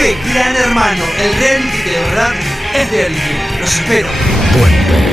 Gran Hermano, el reality de verdad es reality. Los espero. Puente.